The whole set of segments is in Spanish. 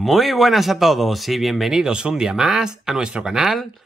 Muy buenas a todos y bienvenidos un día más a nuestro canal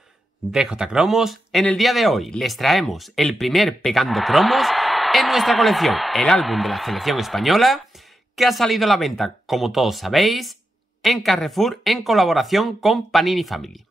DJ Cromos. En el día de hoy les traemos el primer Pegando Cromos en nuestra colección, el álbum de la selección española, que ha salido a la venta, como todos sabéis, en Carrefour en colaboración con Panini Family.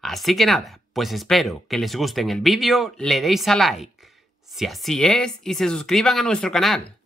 Así que nada, pues espero que les guste en el vídeo, le deis a like, si así es, y se suscriban a nuestro canal,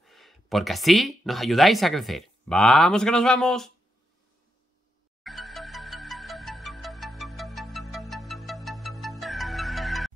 porque así nos ayudáis a crecer. ¡Vamos que nos vamos!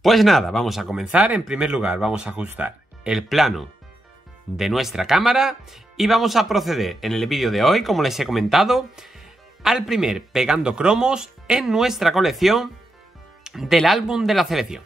Pues nada, vamos a comenzar. En primer lugar, vamos a ajustar el plano de nuestra cámara y vamos a proceder en el vídeo de hoy, como les he comentado, al primer pegando cromos en nuestra colección del álbum de la selección.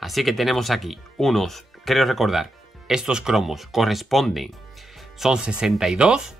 Así que tenemos aquí unos, creo recordar, estos cromos corresponden, son 62,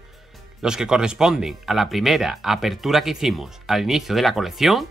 los que corresponden a la primera apertura que hicimos al inicio de la colección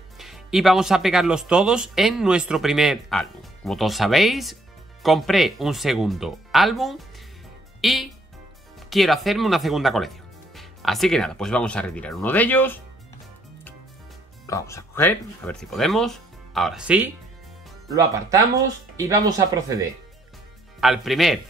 y vamos a pegarlos todos en nuestro primer álbum. Como todos sabéis, compré un segundo álbum y quiero hacerme una segunda colección. Así que nada, pues vamos a retirar uno de ellos. Lo vamos a coger, a ver si podemos. Ahora sí. Lo apartamos y vamos a proceder al primer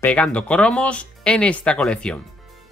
pegando cromos en esta colección.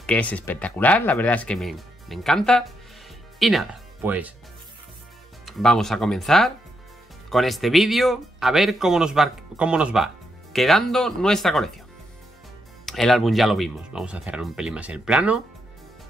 Que es espectacular, la verdad es que me, me encanta. Y nada, pues vamos a comenzar con este vídeo a ver cómo nos, va, cómo nos va quedando nuestra colección. El álbum ya lo vimos, vamos a cerrar un pelín más el plano.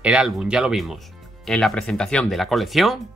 El álbum ya lo vimos en la presentación de la colección.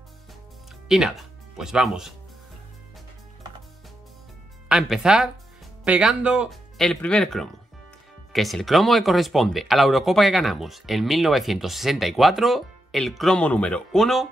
Y nada, pues vamos a empezar pegando el primer cromo, que es el cromo que corresponde a la Eurocopa que ganamos en 1964, el cromo número 1,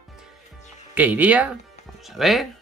que iría Vamos a ver.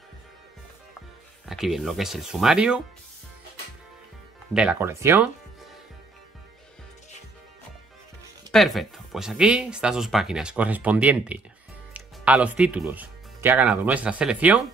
Aquí viene lo que es el sumario de la colección. Perfecto, pues aquí estas dos páginas correspondientes a los títulos que ha ganado nuestra selección.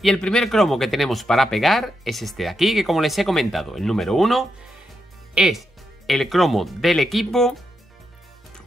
Y el primer cromo que tenemos para pegar es este de aquí, que como les he comentado, el número uno es el cromo del equipo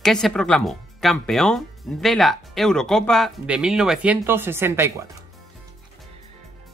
que se proclamó campeón de la Eurocopa de 1964.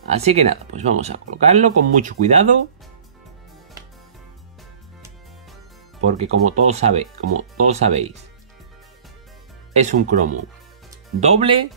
Así que nada, pues vamos a colocarlo con mucho cuidado. Porque como todos, sabe, como todos sabéis, es un cromo doble.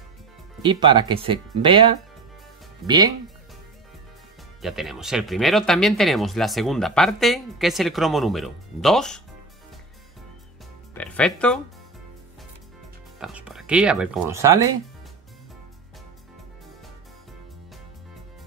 Y para que se vea bien, ya tenemos el primero. También tenemos la segunda parte, que es el cromo número 2. Perfecto. Estamos por aquí, a ver cómo nos sale.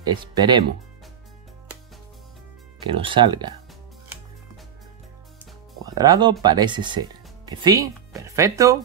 Esperemos que nos salga cuadrado. Parece ser que sí. Perfecto.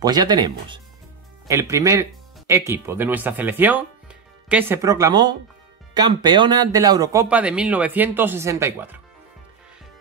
Pues ya tenemos el primer equipo de nuestra selección que se proclamó campeona de la Eurocopa de 1964.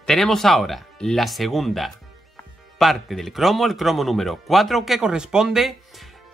Tenemos ahora la segunda parte del cromo, el cromo número 4, que corresponde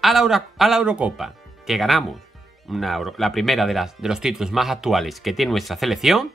a la, Eurocopa que ganamos la primera de los títulos más actuales que tiene nuestra selección,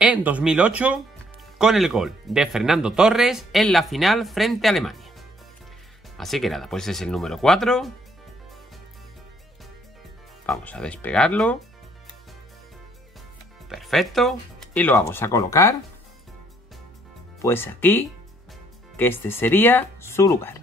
en 2008 con el gol de Fernando Torres en la final frente a Alemania. Así que nada, pues es el número 4. Vamos a despegarlo. Perfecto. Y lo vamos a colocar. Pues aquí, que este sería su lugar.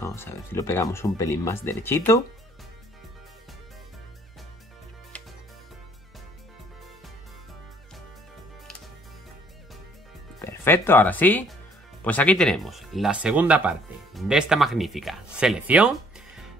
Vamos a ver si lo pegamos un pelín más derechito. Perfecto, ahora sí. Pues aquí tenemos la segunda parte de esta magnífica selección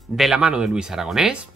de la mano de Luis Aragonés.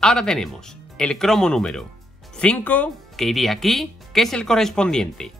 Ahora tenemos el cromo número 5 que iría aquí, que es el correspondiente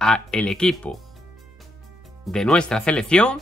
a el equipo de nuestra selección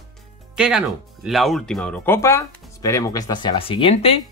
que ganó la última Eurocopa, esperemos que esta sea la siguiente,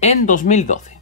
en 2012.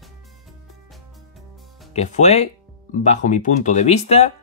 Que fue, bajo mi punto de vista,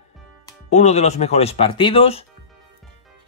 uno de los mejores partidos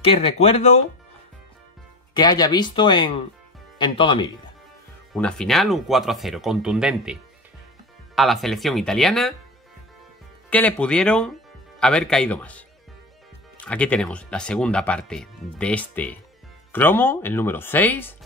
que recuerdo que haya visto en, en toda mi vida. Una final, un 4-0 contundente a la selección italiana que le pudieron haber caído más. aquí tenemos la segunda parte de este cromo, el número 6.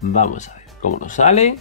Vamos a ver cómo nos sale.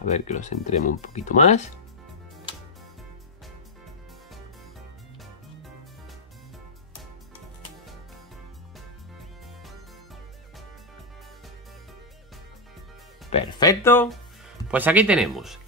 A ver que lo centremos un poquito más. Perfecto. Pues aquí tenemos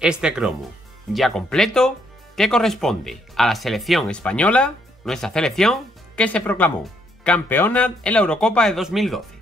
este cromo ya completo que corresponde a la selección española, nuestra selección, que se proclamó campeona en la Eurocopa de 2012,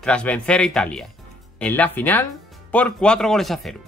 tras vencer a Italia en la final por 4 goles a 0.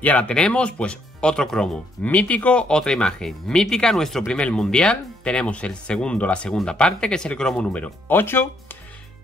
Y ahora tenemos pues otro cromo mítico, otra imagen mítica, nuestro primer mundial. Tenemos el segundo, la segunda parte, que es el cromo número 8,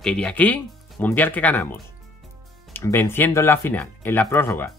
que iría aquí, mundial que ganamos venciendo en la final, en la prórroga,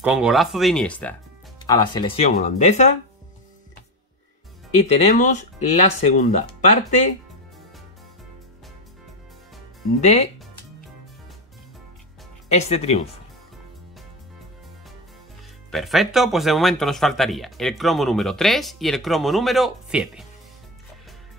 con golazo de Iniesta a la selección holandesa. Y tenemos la segunda parte de este triunfo. Perfecto, pues de momento nos faltaría el cromo número 3 y el cromo número 7.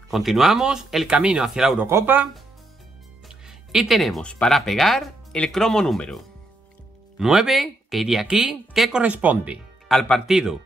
Continuamos el camino hacia la Eurocopa y tenemos para pegar el cromo número 9, que iría aquí, que corresponde al partido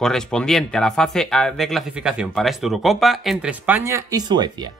correspondiente a la fase de clasificación para esta Eurocopa entre España y Suecia,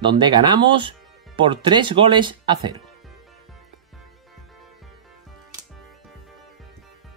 donde ganamos por 3 goles a 0.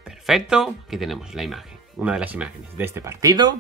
Perfecto, aquí tenemos la imagen, una de las imágenes de este partido.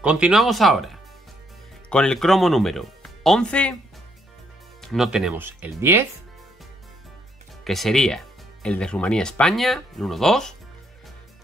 Continuamos ahora con el cromo número 11, no tenemos el 10, que sería el de Rumanía-España, el 1-2.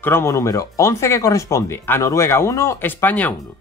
Cromo número 11 que corresponde a Noruega 1, España 1.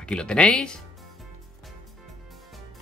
Aquí lo tenéis.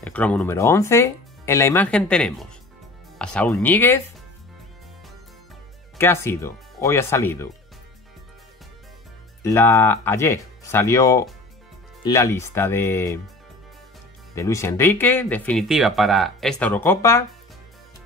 El cromo número 11. En la imagen tenemos a Saúl Ñíguez. ¿Qué ha sido? Hoy ha salido. La ayer salió la lista de de Luis Enrique, definitiva para esta Eurocopa.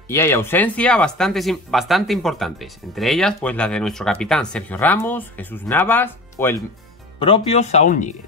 Y hay ausencia bastante, bastante importantes, entre ellas pues las de nuestro capitán Sergio Ramos, Jesús Navas o el propio Saúl Níguez.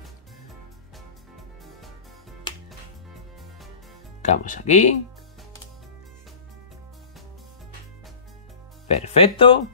Vamos aquí. Perfecto.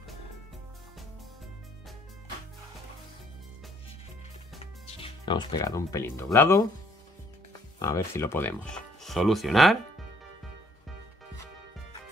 Hemos pegado un pelín doblado. A ver si lo podemos solucionar.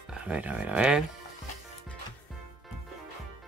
A ver, a ver, a ver.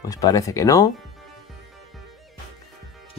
Pues parece que no.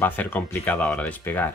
Va a ser complicado ahora despegar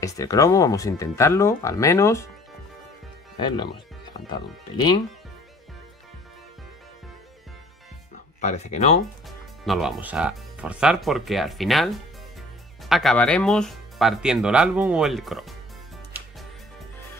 este cromo. Vamos a intentarlo, al menos. A ver, lo hemos levantado un pelín. parece que no. No lo vamos a forzar porque al final acabaremos partiendo el álbum o el cromo.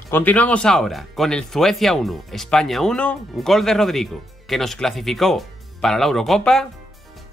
Continuamos ahora con el Suecia 1, España 1, gol de Rodrigo, que nos clasificó para la Eurocopa.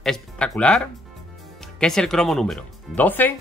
Espectacular. Que es el cromo número 12.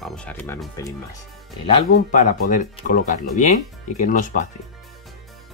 Vamos a arrimar un pelín más el álbum para poder colocarlo bien y que no nos pase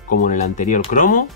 como en el anterior cromo.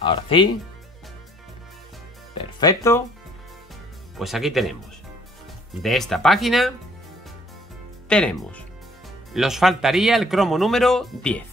Ahora sí. Perfecto. Pues aquí tenemos. De esta página tenemos. Nos faltaría el cromo número 10.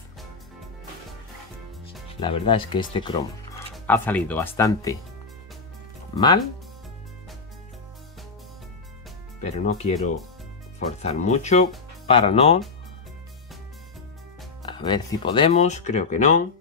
La verdad es que este cromo ha salido bastante mal. Pero no quiero forzar mucho para no... A ver si podemos, creo que no.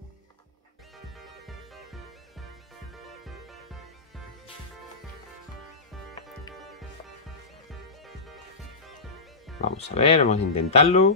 Vamos a ver, vamos a intentarlo.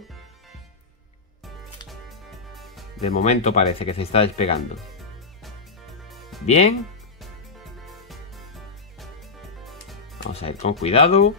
De momento parece que se está despegando. Bien. Vamos a ir con cuidado.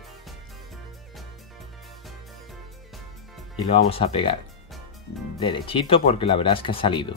Y lo vamos a pegar derechito porque la verdad es que ha salido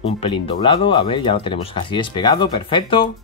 un pelín doblado. A ver, ya lo tenemos casi despegado. Perfecto.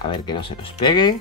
A ver que no se nos pegue.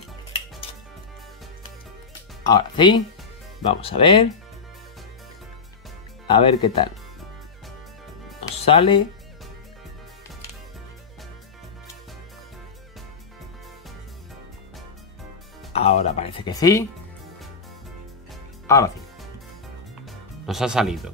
Ahora sí. Vamos a ver. A ver qué tal. Nos sale. Ahora parece que sí. Ahora sí. Nos ha salido.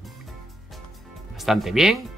Bastante bien.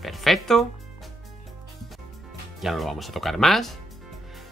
Perfecto. Ya no lo vamos a tocar más.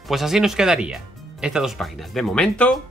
Pues así nos quedaría estas dos páginas de momento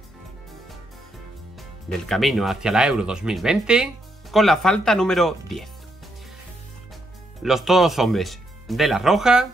del camino hacia la Euro 2020 con la falta número 10. Los todos hombres de la roja.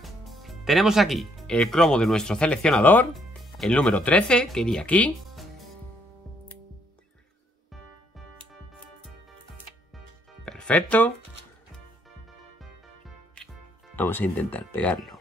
Tenemos aquí el cromo de nuestro seleccionador, el número 13 que iría aquí. Perfecto. Vamos a intentar pegarlo.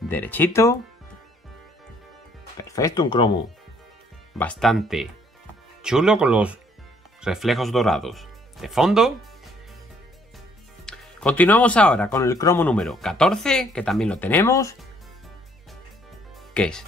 Derechito. Perfecto, un cromo bastante chulo con los reflejos dorados de fondo. Continuamos ahora con el cromo número 14, que también lo tenemos, que es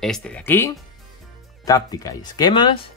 este de aquí, táctica y esquemas,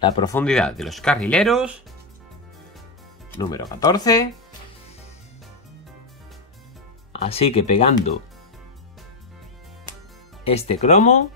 la profundidad de los carrileros, número 14. Así que pegando este cromo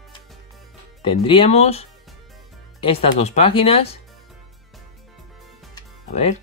tendríamos estas dos páginas. A ver.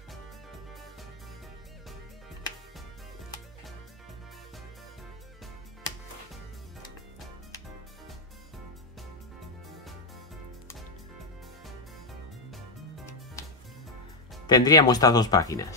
Tendríamos estas dos páginas.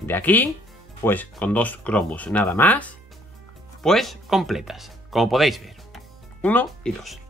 De aquí, pues con dos cromos nada más, pues completas, como podéis ver. Uno y dos.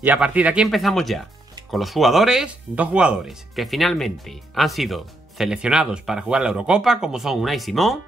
Y a partir de aquí empezamos ya con los jugadores, dos jugadores que finalmente han sido seleccionados para jugar la Eurocopa, como son Unai Simón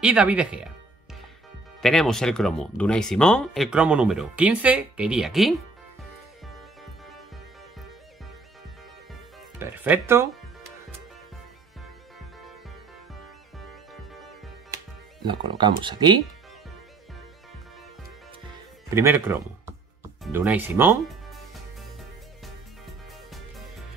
y David Egea. Tenemos el cromo de Unai Simón, el cromo número 15, que iría aquí. Perfecto. Lo colocamos aquí. Primer cromo de Unai Simón.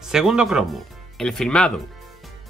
Segundo cromo, el firmado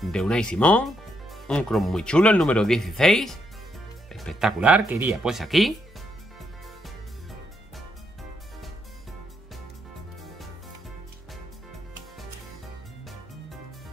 de Unai Simón. Un cromo muy chulo, el número 16. Espectacular, que iría pues aquí.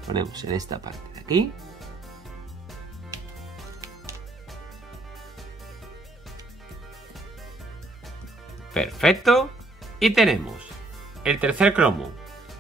Ponemos en esta parte de aquí. Perfecto. Y tenemos el tercer cromo,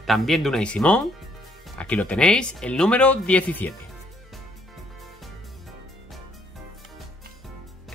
también de una Simón. Aquí lo tenéis, el número 17.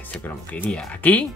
Ese cromo que iría aquí.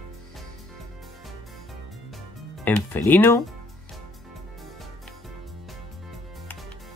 En felino.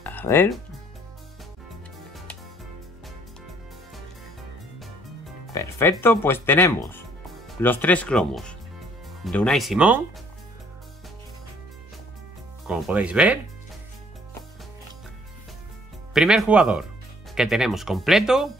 A ver. Perfecto, pues tenemos los tres cromos de Unai Simón. Como podéis ver. Primer jugador que tenemos completo.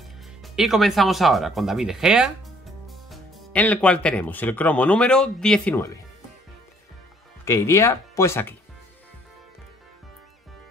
Y comenzamos ahora con David Egea. En el cual tenemos el cromo número 19. Que iría pues aquí.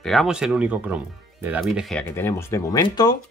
Pegamos el único cromo de David Egea que tenemos de momento.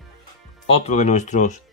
Otro de nuestros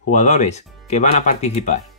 jugadores que van a participar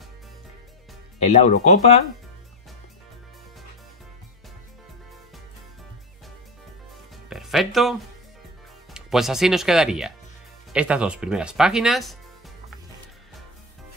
en la Eurocopa. Perfecto. Pues así nos quedaría estas dos primeras páginas.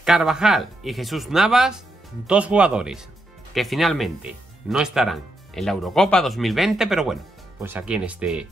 Carvajal y Jesús Navas, dos jugadores que finalmente no estarán en la Eurocopa 2020, pero bueno, pues aquí en este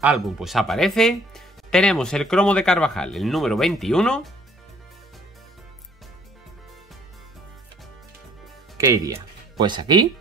álbum pues aparece. Tenemos el cromo de Carvajal, el número 21, ¿Qué iría? Pues aquí.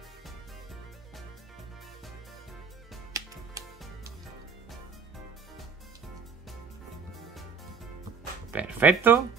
Perfecto.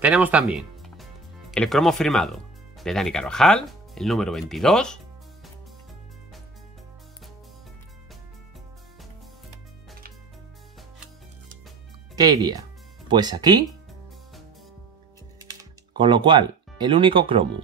Tenemos también el cromo firmado de Dani Carvajal, el número 22. ¿Qué iría? Pues aquí. Con lo cual, el único cromo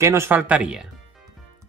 que nos faltaría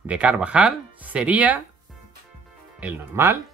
de Carvajal sería el normal.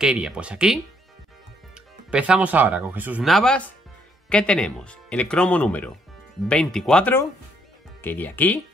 ¿Qué iría? Pues aquí. Empezamos ahora con Jesús Navas. ¿Qué tenemos? El cromo número 24, que iría aquí.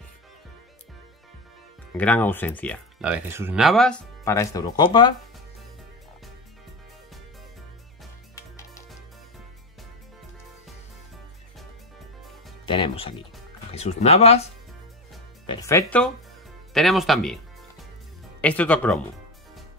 Gran ausencia, la de Jesús Navas para esta Eurocopa. Tenemos aquí Jesús Navas. Perfecto. Tenemos también este otro cromo.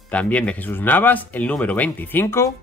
También de Jesús Navas, el número 25.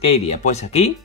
¿Qué iría? Pues aquí.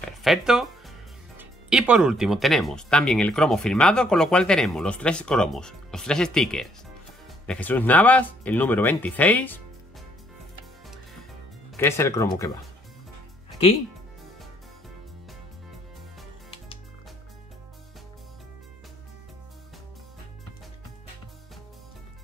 Perfecto. Y por último tenemos también el cromo firmado, con lo cual tenemos los tres cromos, los tres stickers de Jesús Navas, el número 26, que es el cromo que va aquí.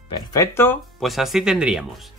Perfecto, pues así tendríamos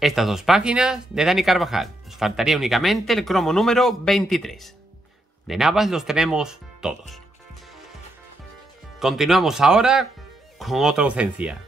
estas dos páginas de Dani Carvajal. Nos faltaría únicamente el cromo número 23. De Navas los tenemos todos. Continuamos ahora con otra ausencia.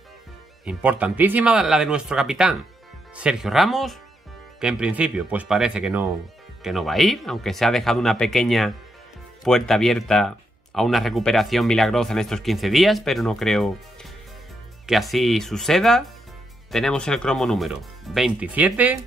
Importantísima la de nuestro capitán, Sergio Ramos, que en principio pues parece que no, que no va a ir, aunque se ha dejado una pequeña puerta abierta a una recuperación milagrosa en estos 15 días, pero no creo que así suceda. Tenemos el cromo número 27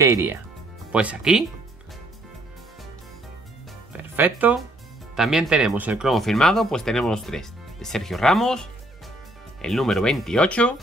¿qué iría? Pues aquí. Perfecto. También tenemos el cromo firmado, pues tenemos los tres. Sergio Ramos, el número 28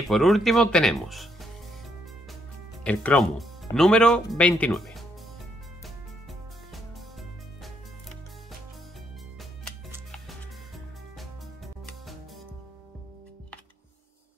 Y por último tenemos el cromo número 29.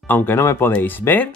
Aunque no me podéis ver,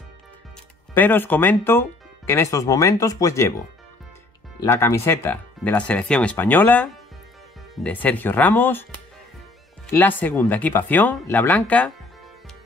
pero os comento que en estos momentos pues llevo la camiseta de la selección española de Sergio Ramos la segunda equipación, la blanca,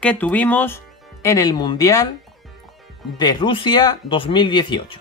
que tuvimos en el Mundial de Rusia 2018.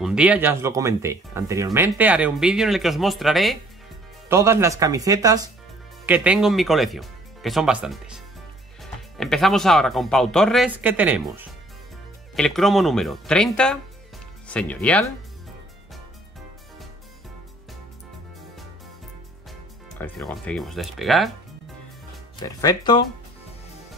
Un día, ya os lo comenté anteriormente, haré un vídeo en el que os mostraré todas las camisetas que tengo en mi colección, que son bastantes. Empezamos ahora con Pau Torres, que tenemos el cromo número 30, señorial, A ver si lo conseguimos despegar. Perfecto.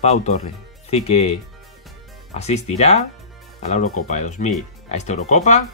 Pau Torre. Sí que asistirá a la Eurocopa de 2000, a esta Eurocopa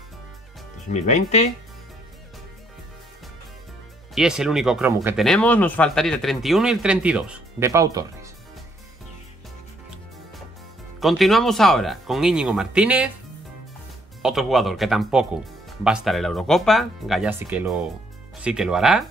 2020. Y es el único cromo que tenemos. Nos faltaría el 31 y el 32 de Pau Torres. Continuamos ahora con Íñigo Martínez. Otro jugador que tampoco va a estar en la Eurocopa. Gaya sí que lo, sí que lo hará.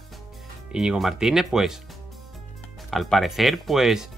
Íñigo Martínez, pues, al parecer, pues,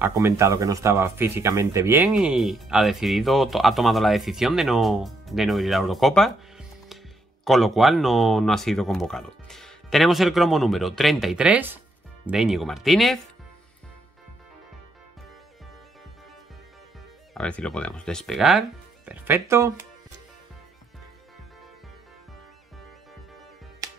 ha comentado que no estaba físicamente bien y ha decidido, ha tomado la decisión de no, de no ir a Eurocopa, con lo cual no, no ha sido convocado. Tenemos el cromo número 33 de Íñigo Martínez. A ver si lo podemos despegar. Perfecto.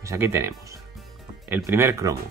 Pues aquí tenemos el primer cromo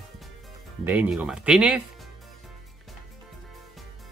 de Íñigo Martínez.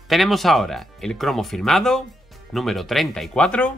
Tenemos ahora el cromo firmado, número 34.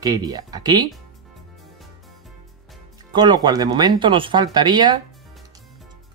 Que iría aquí. Con lo cual de momento nos faltaría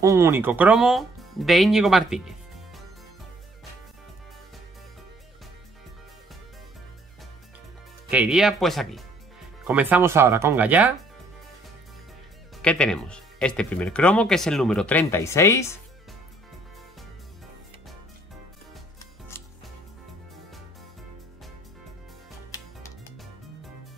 un único cromo de Íñigo Martínez. ¿Qué iría? Pues aquí. Comenzamos ahora con Gallá. ¿Qué tenemos? Este primer cromo que es el número 36.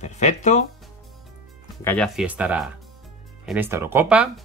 Perfecto. Gallazzi estará en esta Eurocopa.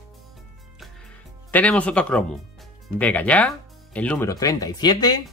Tenemos otro cromo de Gallá, el número 37.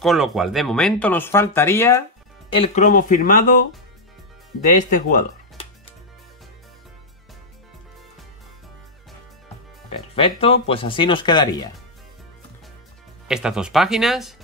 Con lo cual, de momento, nos faltaría el cromo firmado de este jugador. Perfecto, pues así nos quedaría. Estas dos páginas.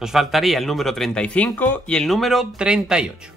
Nos faltaría el número 35 y el número 38.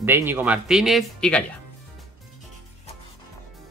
De Íñigo Martínez y Gaya.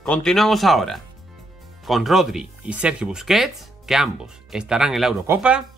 Continuamos ahora con Rodri y Sergio Busquets, que ambos estarán en la Eurocopa.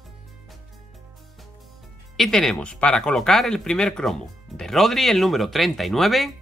Y tenemos para colocar el primer cromo de Rodri, el número 39.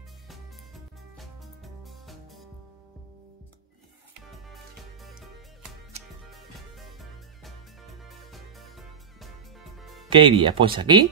¿Qué iría? Pues aquí.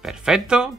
Perfecto.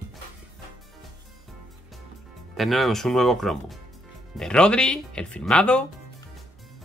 Tenemos un nuevo cromo de Rodri, el firmado,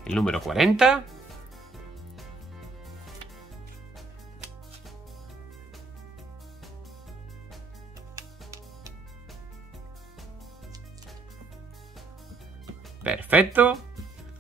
el número 40. Perfecto.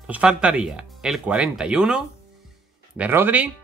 Nos faltaría el 41 de Rodri.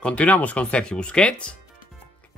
Continuamos con Sergio Busquets.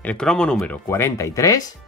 El cromo número 43.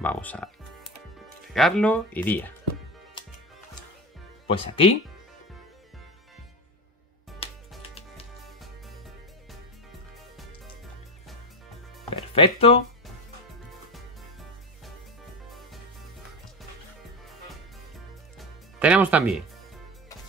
Vamos a pegarlo. Iría. Pues aquí. Perfecto. Tenemos también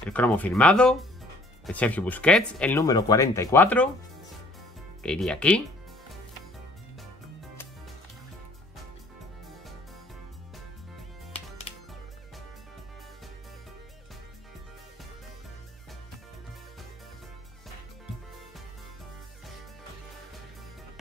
el cromo firmado de Sergio Busquets, el número 44, que iría aquí.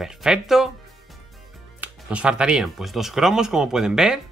Perfecto. Nos faltarían pues dos cromos, como pueden ver.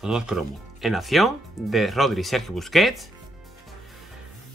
Los dos cromos. En acción de Rodri Sergio Busquets.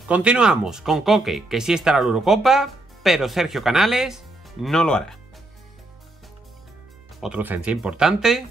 Continuamos con Coque, que sí estará la Eurocopa, pero Sergio Canales no lo hará. Otra ausencia importante.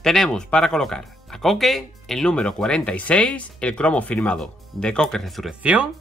Tenemos para colocar a Coque el número 46, el cromo firmado de Coque Resurrección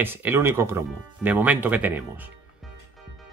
es el único cromo de momento que tenemos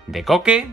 de coque.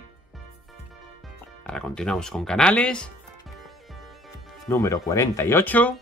Ahora continuamos con canales. Número 48.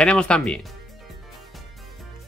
Tenemos también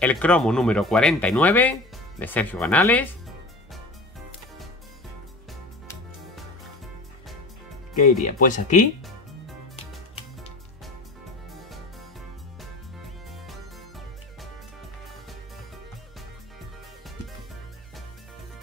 el cromo número 49 de Sergio Canales. ¿Qué iría? Pues aquí.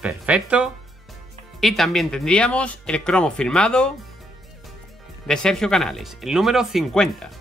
Perfecto. Y también tendríamos el cromo firmado de Sergio Canales, el número 50.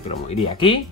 Cromo iría aquí.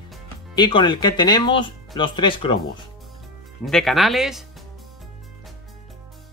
Y con el que tenemos los tres cromos de canales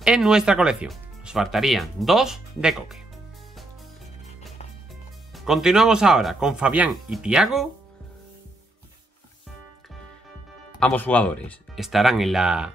en nuestra colección. Nos faltarían dos de coque. Continuamos ahora con Fabián y Tiago. Ambos jugadores estarán en la,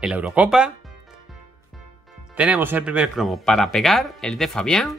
en la Eurocopa. Tenemos el primer cromo para pegar, el de Fabián.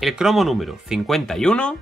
El cromo número 51.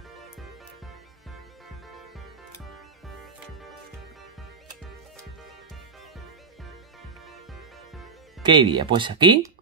¿Qué iría? Pues aquí.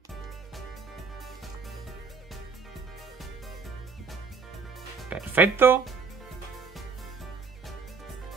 Perfecto.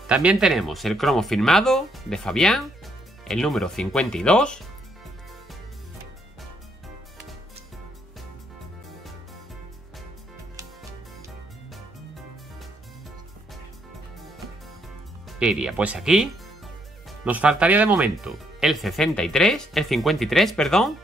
También tenemos el cromo firmado de Fabián, el número 52. ¿Qué iría? Pues aquí nos faltaría de momento el 63, el 53, perdón.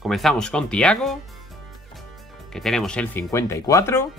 Comenzamos con Tiago, que tenemos el 54.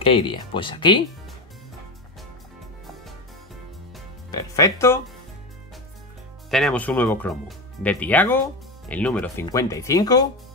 ¿Qué iría? Pues aquí. Perfecto. Tenemos un nuevo cromo de Tiago, el número 55.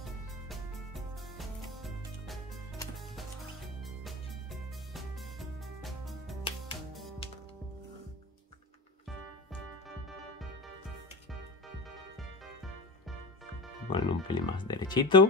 Poner un pelín más derechito.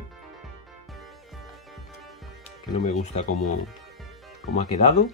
Que no me gusta como cómo ha quedado.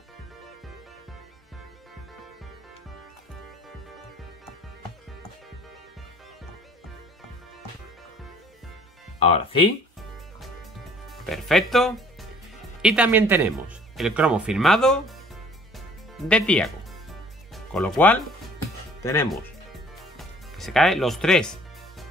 Ahora sí. Perfecto. Y también tenemos el cromo firmado de Tiago. Con lo cual, tenemos que se caen los tres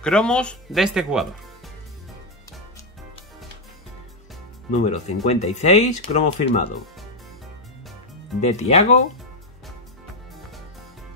cromos de este jugador. Número 56, cromo firmado de Tiago.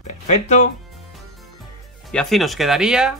Perfecto. Y así nos quedaría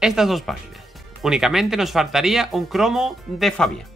estas dos páginas. Únicamente nos faltaría un cromo de Fabián.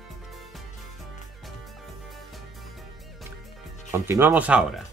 Continuamos ahora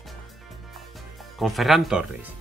con Ferran Torres,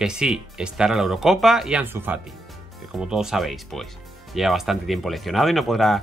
que sí estará la Eurocopa, y Ansu Fati, que como todos sabéis, pues lleva bastante tiempo lesionado y no podrá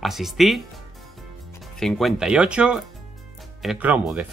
asistir. 58, el cromo de,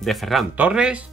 de Ferran Torres.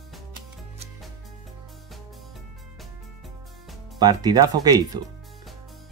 Partidazo que hizo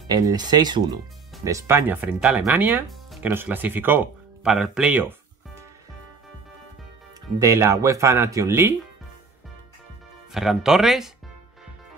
el 6-1 de España frente a Alemania, que nos clasificó para el playoff de la UEFA Nation League. Ferran Torres.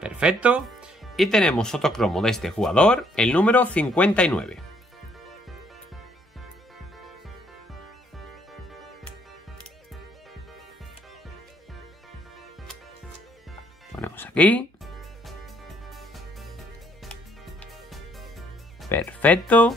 Perfecto. Y tenemos otro cromo de este jugador, el número 59. Ponemos aquí. Perfecto.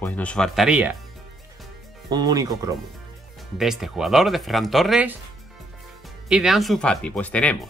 Pues nos faltaría un único cromo de este jugador, de Ferran Torres y de Ansu Fati. Pues tenemos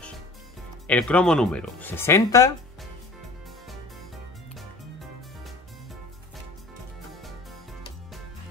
el cromo número 60.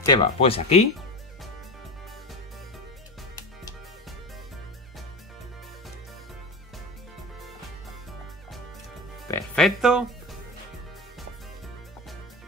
Te va pues aquí. Perfecto.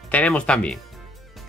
Tenemos también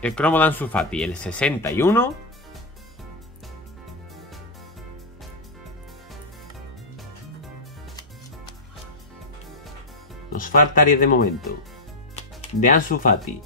el cromo de Ansu Fati, el 61. Nos faltaría de momento de Ansu Fati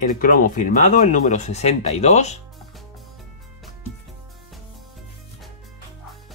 el cromo firmado, el número 62.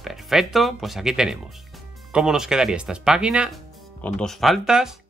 Perfecto, pues aquí tenemos. ¿Cómo nos quedaría esta página? Con dos faltas.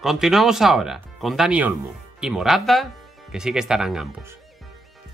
Continuamos ahora con Dani Olmo y Morata, que sí que estarán ambos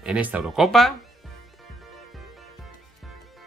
en esta Eurocopa.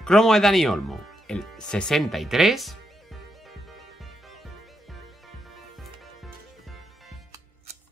Cromo de Dani Olmo, el 63.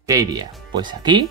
¿Qué iría? Pues aquí.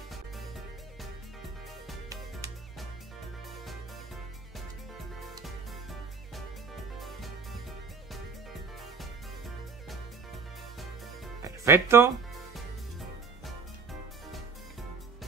Perfecto.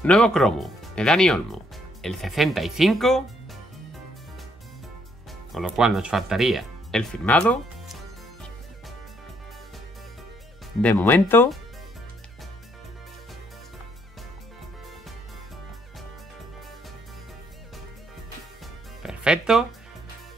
Nuevo cromo de Dani Olmo. el 65. Con lo cual nos faltaría el firmado. De momento. Perfecto.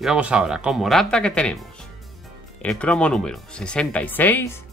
Y vamos ahora con Morata que tenemos. El cromo número 66.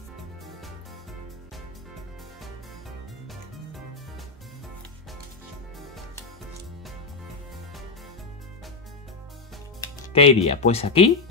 Pues aquí.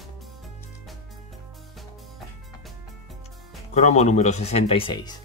Cromo número 66.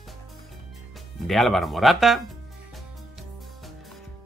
De Álvaro Morata.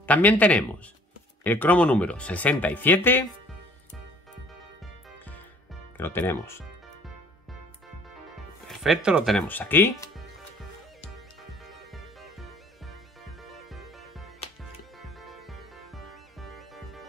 También tenemos el cromo número 67. Que lo tenemos. Perfecto, lo tenemos aquí.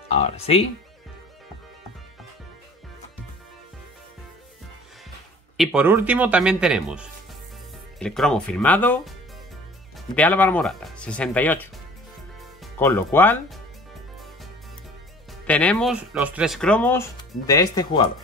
Ahora sí. Y por último también tenemos el cromo firmado de Álvaro Morata, 68. Con lo cual tenemos los tres cromos de este jugador.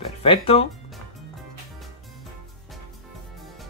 Perfecto.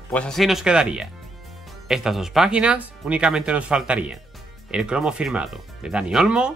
Pues así nos quedaría. Estas dos páginas únicamente nos faltarían el cromo firmado de Dani Olmo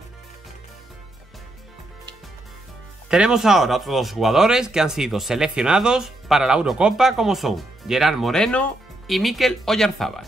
tenemos ahora otros dos jugadores que han sido seleccionados para la Eurocopa como son Gerard Moreno y Mikel Oyarzábal.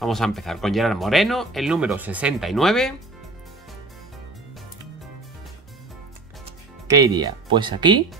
Vamos a empezar con Gerard Moreno, el número 69. ¿Qué iría? Pues aquí.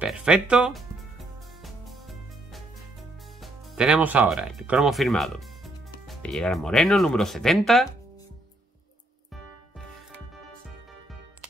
Perfecto. Tenemos ahora el cromo firmado de Gerard Moreno, número 70.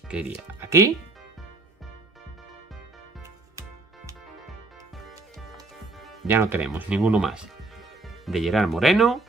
¿Qué iría? Aquí. Ya no tenemos ninguno más. De Gerard Moreno.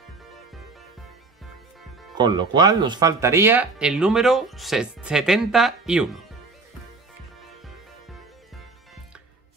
Con lo cual nos faltaría el número 71.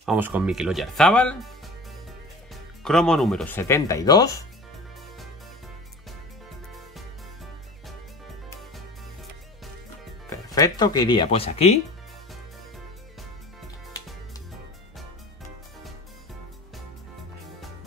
Vamos con Mikel Oyarzábal. Cromo número 72. Perfecto, ¿qué iría? Pues aquí.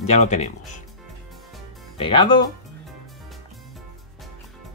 Ya lo tenemos. Pegado.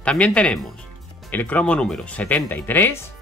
También tenemos el cromo número 73.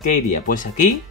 ¿Qué iría? Pues aquí.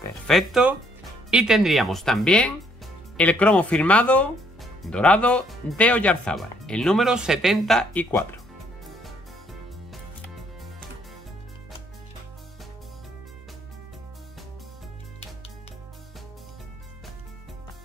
Perfecto. Y tendríamos también el cromo firmado dorado de Oyarzábal, el número 74.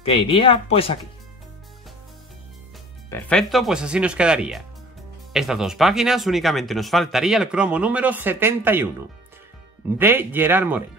¿Qué iría? Pues aquí. Perfecto, pues así nos quedaría. Estas dos páginas únicamente nos faltaría el cromo número 71 de Gerard Moreno.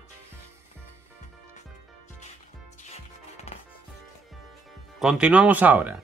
Continuamos ahora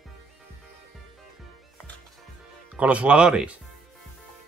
con los jugadores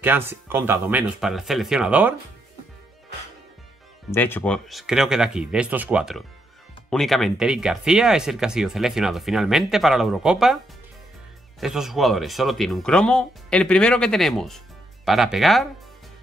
que han contado menos para el seleccionador. De hecho, pues creo que de aquí, de estos cuatro, únicamente Eric García es el que ha sido seleccionado finalmente para la Eurocopa. Estos jugadores solo tienen un cromo. El primero que tenemos para pegar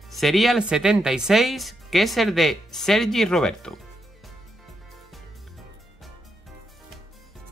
sería el 76, que es el de Sergi Roberto.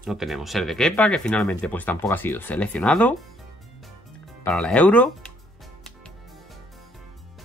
No tenemos el de Kepa, que finalmente pues tampoco ha sido seleccionado para la Euro.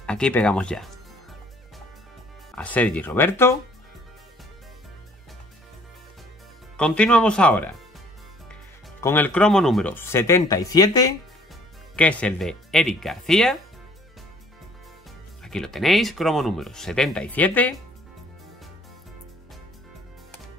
Aquí pegamos ya a Sergi Roberto. Continuamos ahora con el cromo número 77, que es el de Eric García. Aquí lo tenéis, cromo número 77,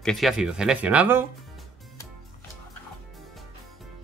que sí ha sido seleccionado.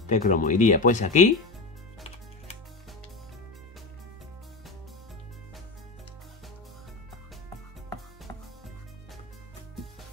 Este cromo iría pues aquí.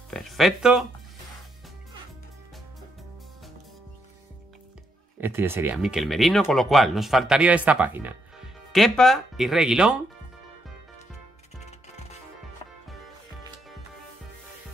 Perfecto. Este ya sería Miquel Merino, con lo cual nos faltaría de esta página Kepa y Reguilón.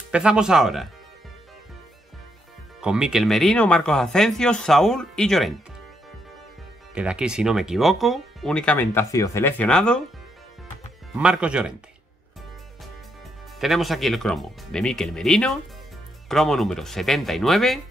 Empezamos ahora con Miquel Merino, Marcos Asensio, Saúl y Llorente. Que de aquí, si no me equivoco, únicamente ha sido seleccionado Marcos Llorente. Tenemos aquí el cromo de Miquel Merino, cromo número 79.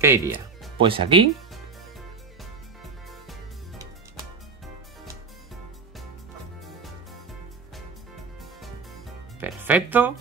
¿Qué iría? Pues aquí. Perfecto.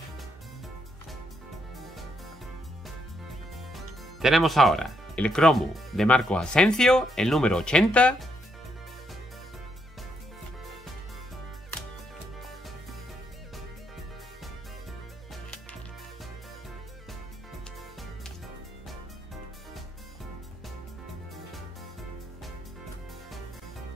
Tenemos ahora el cromo de Marcos Asencio, el número 80.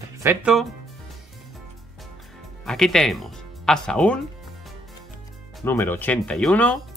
Perfecto. Aquí tenemos a Saúl, número 81.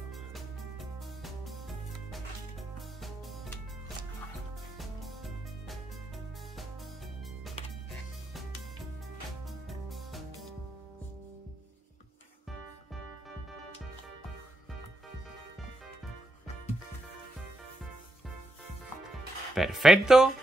Perfecto.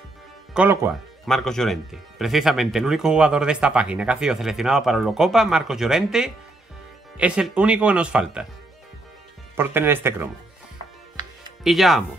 Con lo cual, Marcos Llorente. Precisamente el único jugador de esta página que ha sido seleccionado para Eurocopa, Marcos Llorente, es el único que nos falta por tener este cromo. Y ya vamos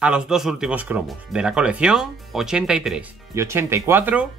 a los dos últimos cromos de la colección, 83 y 84,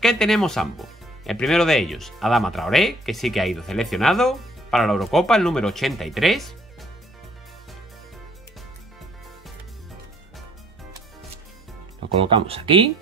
que tenemos ambos. El primero de ellos, Adama Traoré, que sí que ha ido seleccionado para la Eurocopa, el número 83. Lo colocamos aquí.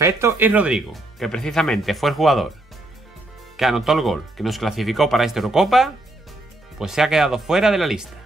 Perfecto. Y Rodrigo, que precisamente fue el jugador que anotó el gol que nos clasificó para esta Eurocopa, pues se ha quedado fuera de la lista.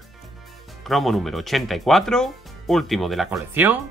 Cromo número 84, último de la colección,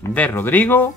de Rodrigo,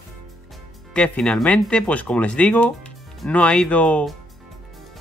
que finalmente, pues como les digo, no ha ido,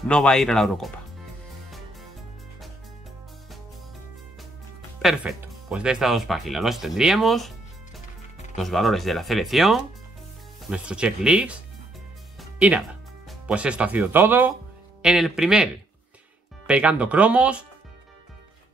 no va a ir a la Eurocopa. Perfecto, pues de estas dos páginas los tendríamos los valores de la selección, nuestro checklist. Y nada, pues esto ha sido todo en el primer Pegando Cromos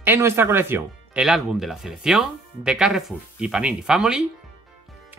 en nuestra colección. El álbum de la selección de Carrefour y Panini Family.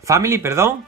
Family, perdón.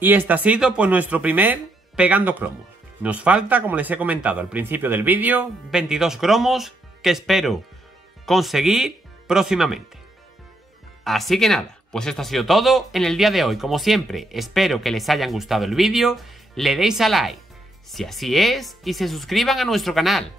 Y este ha sido pues nuestro primer Pegando Cromos. Nos falta, como les he comentado al principio del vídeo, 22 cromos que espero conseguir próximamente. Así que nada, pues esto ha sido todo en el día de hoy. Como siempre, espero que les haya gustado el vídeo, le deis a like, si así es, y se suscriban a nuestro canal,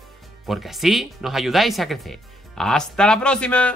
porque así nos ayudáis a crecer. ¡Hasta la próxima!